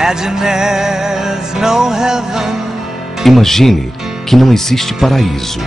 Imagine there's no heaven. Imagine que não existe paraíso.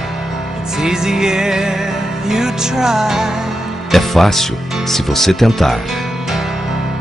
It's easy if you try. É fácil se você tentar.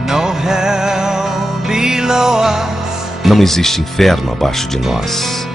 No hell below us. Não existe inferno abaixo de nós.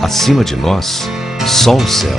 Acima de nós, só o céu.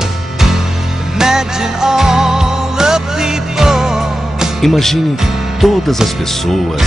Imagine todas as pessoas.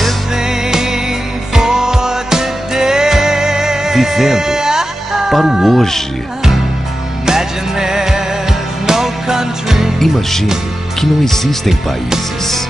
Vivendo para o hoje. Imagine que não existem países.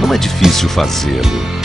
Não é difícil fazê-lo.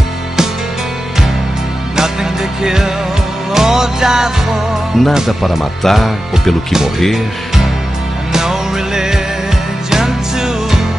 Nada para matar ou pelo que morrer.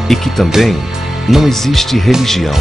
E que também não existe religião.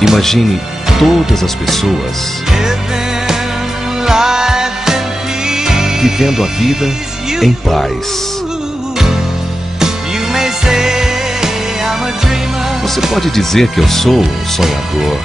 Imagine todas as pessoas vivendo a vida em paz. Você pode dizer que eu sou um sonhador,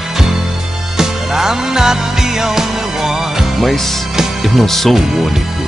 mas eu não sou o único.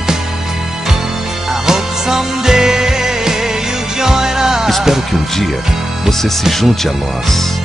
Espero que um dia você se junte a nós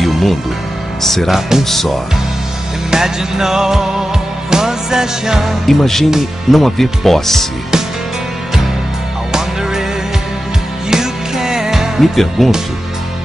e o mundo será um só. Imagine não haver posse. Me pergunto,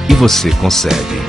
e você consegue?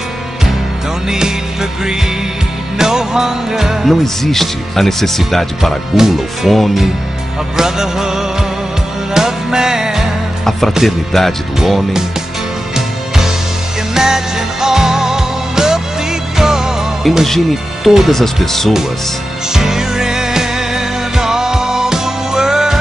Não existe a necessidade para gula ou fome, A fraternidade do homem. Imagine todas as pessoas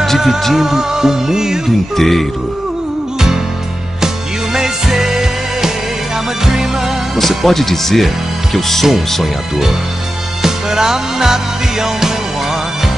dividindo o mundo inteiro. Você pode dizer que eu sou um sonhador,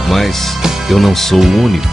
mas eu não sou o único.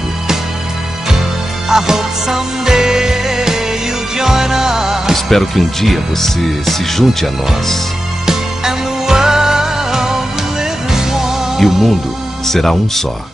Espero que um dia você se junte a nós. E o mundo será um só.